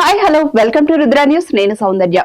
Hi hello welcome to Rudra News నేను సౌందర్య.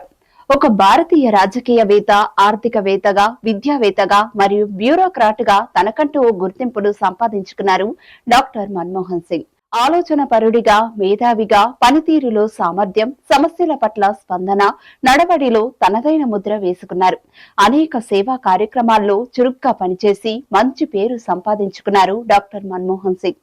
ఒక భారతీయ రాజకీయవేత్త ఆర్థికవేత్తగా విద్యావేత్తగా మరియు బ్యూరోక్రాట్గా తనకంటూ ఓ గుర్తింపును సంపాదించుకున్నారు డాక్టర్ మన్మోహన్ సింగ్. ఆలోచన పరుడిగా మేధావిగా పనితీరులో సామర్థ్యం సమస్యల పట్ల స్పందన నడవడిలో తనదైన ముద్ర వేసుకున్నారు. అనేక సేవా కార్యక్రమాల్లో చురుగ్గా పనిచేసి మంచి పేరు సంపాదించుకున్నారు డాక్టర్ మన్మోహన్ సింగ్.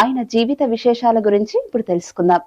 ఆయన జీవిత విశేషాల గురించి ఇప్పుడు తెలుసుకుందాం.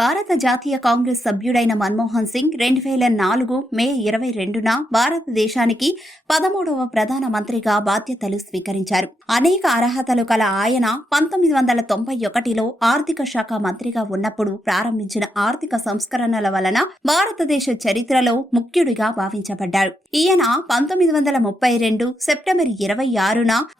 భారత జాతీయ కాంగ్రెస్ సభ్యుడైన మన్మోహన్ సింగ్ రెండు వేల నాలుగు మే ఇరవై రెండున భారతదేశానికి పదమూడవ ప్రధాన మంత్రిగా బాధ్యతలు స్వీకరించారు. అనేక అర్హతలు కల ఆయన పంతొమ్మిది వందల తొంభై ఒకటిలో ఆర్థిక శాఖ మంత్రిగా ఉన్నప్పుడు ప్రారంభించిన ఆర్థిక సంస్కరణల వలన భారతదేశ చరిత్రలో ముఖ్యుడిగా భావించబడ్డారు. ఈయన పంతొమ్మిది వందల ముప్పై రెండు సెప్టెంబర్ ఇరవై ఆరున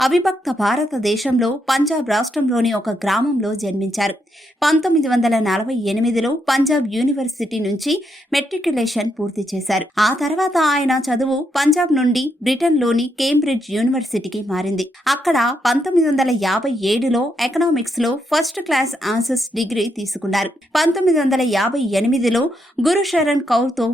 అవిభక్త భారతదేశంలో పంజాబ్ రాష్ట్రంలోని ఒక గ్రామంలో జన్మించారు. పంతొమ్మిది వందల నలభై ఎనిమిది ఎనిమిదిలో పంజాబ్ యూనివర్సిటీ నుంచి మెట్రికులేషన్ పూర్తి చేశారు. ఆ తర్వాత ఆయన చదువు పంజాబ్ నుండి బ్రిటన్లోని కేంబ్రిడ్జ్ యూనివర్సిటీకి మారింది. అక్కడ పంతొమ్మిది వందల యాభై ఏడులో ఎకనామిక్స్లో ఫస్ట్ క్లాస్ ఆన్సర్స్ డిగ్రీ తీసుకున్నారు. పంతొమ్మిది వందల యాభై ఎనిమిదిలో గురు శరణ్ కౌర్తో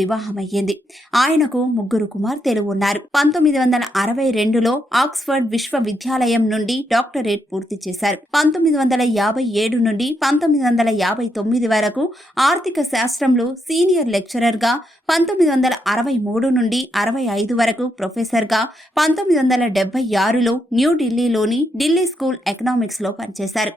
వివాహమయ్యింది. ఆయనకు ముగ్గురు కుమార్తెలు ఉన్నారు. పంతొమ్మిది వందల అరవై రెండులో ఆక్స్ఫర్డ్ విశ్వవిద్యాలయం నుండి డాక్టరేట్ పూర్తి చేశారు. పంతొమ్మిది వందల యాభై ఏడు నుండి పంతొమ్మిది వందల యాభై తొమ్మిది వరకు ఆర్థిక శాస్త్రంలో సీనియర్ లెక్చరర్గా పంతొమ్మిది వందల అరవై మూడు నుండి అరవై ఐదు వరకు ప్రొఫెసర్గా పంతొమ్మిది వందల డెబ్బై ఆరులో న్యూఢిల్లీలోని ఢిల్లీ స్కూల్ ఎకనామిక్స్లో పనిచేశారు.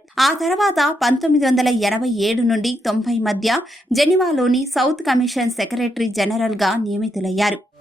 ఆ తర్వాత పంతొమ్మిది వందల ఎనభై ఏడు నుండి తొంభై మధ్య జెనీవాలోని సౌత్ కమిషన్ సెక్రటరీ జనరల్గా నియమితులయ్యారు.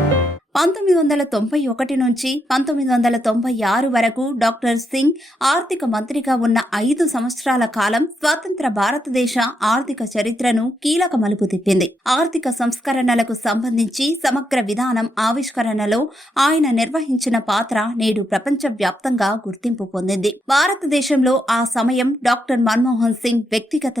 పంతొమ్మిది వందల తొంభై ఒకటి నుంచి పంతొమ్మిది వందల తొంభై ఆరు వరకు డాక్టర్ సింగ్ ఆర్థిక మంత్రిగా ఉన్న ఐదు సంవత్సరాల కాలం స్వాతంత్ర భారతదేశ ఆర్థిక చరిత్రను కీలక మలుపు తిప్పింది. ఆర్థిక సంస్కరణలకు సంబంధించి సమగ్ర విధానం ఆవిష్కరణలో ఆయన నిర్వహించిన పాత్ర నేడు ప్రపంచవ్యాప్తంగా గుర్తింపు పొందింది. భారతదేశంలో ఆ సమయం డాక్టర్ మన్మోహన్ సింగ్ వ్యక్తిగత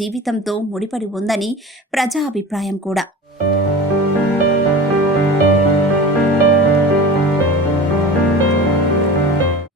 జీవితంతో ముడిపడి ఉందని ప్రజా అభిప్రాయం కూడా.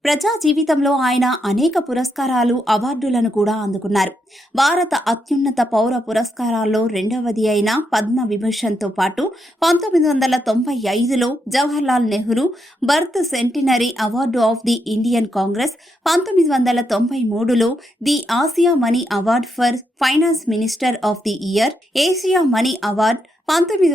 ప్రజా జీవితంలో ఆయన అనేక పురస్కారాలు అవార్డులను కూడా అందుకున్నారు. భారత అత్యున్నత పౌర పురస్కారాల్లో రెండవది అయిన పద్మ విభూషణ్తో పాటు పంతొమ్మిది వందల తొంభై ఐదులో Jawaharlal Nehru birth centenary award of the Indian Congress పంతొమ్మిది వందల తొంభై మూడులో the Asia Money award for finance minister of the year Asia Money award పంతొమ్మిది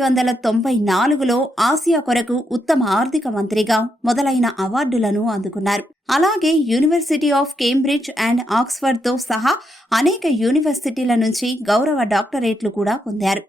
వందల తొంభై నాలుగులో ఆసియా కొరకు ఉత్తమ ఆర్థిక మంత్రిగా మొదలైన అవార్డులను అందుకున్నారు. అలాగే యూనివర్సిటీ ఆఫ్ కేంబ్రిడ్జ్ అండ్ ఆక్స్ఫర్డ్తో సహా అనేక యూనివర్సిటీల నుంచి గౌరవ డాక్టరేట్లు కూడా పొందారు.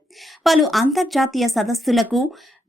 పలు అంతర్జాతీయ సదస్సులకు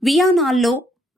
వియానాల్లో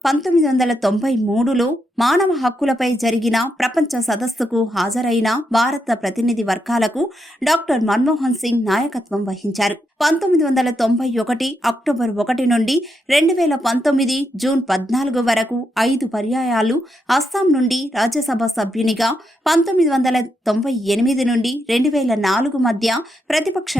పంతొమ్మిది వందల తొంభై మూడులో మానవ హక్కులపై జరిగిన ప్రపంచ సదస్సుకు హాజరైన భారత ప్రతినిధి వర్గాలకు డాక్టర్ మన్మోహన్ సింగ్ నాయకత్వం వహించారు. పంతొమ్మిది వందల తొంభై ఒకటి అక్టోబర్ ఒకటి నుండి రెండు వేల పంతొమ్మిది జూన్ పద్నాలుగు వరకు ఐదు పర్యాయాలు అస్సాం నుండి రాజ్యసభ సభ్యునిగా పంతొమ్మిది వందల తొంభై ఎనిమిది నుండి రెండు వేల నాలుగు మధ్య ప్రతిపక్ష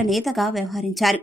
నేతగా వ్యవహరించారు.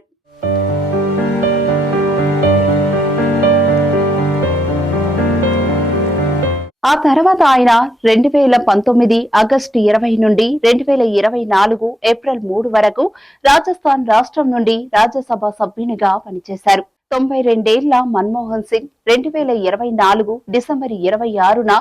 ఆ తర్వాత ఆయన రెండు వేల పంతొమ్మిది ఆగస్టు ఇరవై నుండి రెండు వేల ఇరవై నాలుగు ఏప్రిల్ మూడు వరకు రాజస్థాన్ రాష్ట్రం నుండి రాజ్యసభ సభ్యునిగా పనిచేశారు. తొంభై రెండేళ్ళ మన్మోహన్ సింగ్ రెండు వేల ఇరవై నాలుగు డిసెంబర్ ఇరవై ఆరున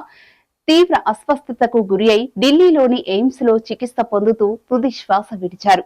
తీవ్ర అస్వస్థతకు గురి అయి ఢిల్లీలోని ఎయిమ్స్లో చికిత్స పొందుతూ తుది శ్వాస విడిచారు.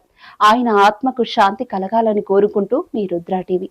ఆయన ఆత్మకు శాంతి కలగాలని కోరుకుంటూ మీ రుద్రా టీవీ.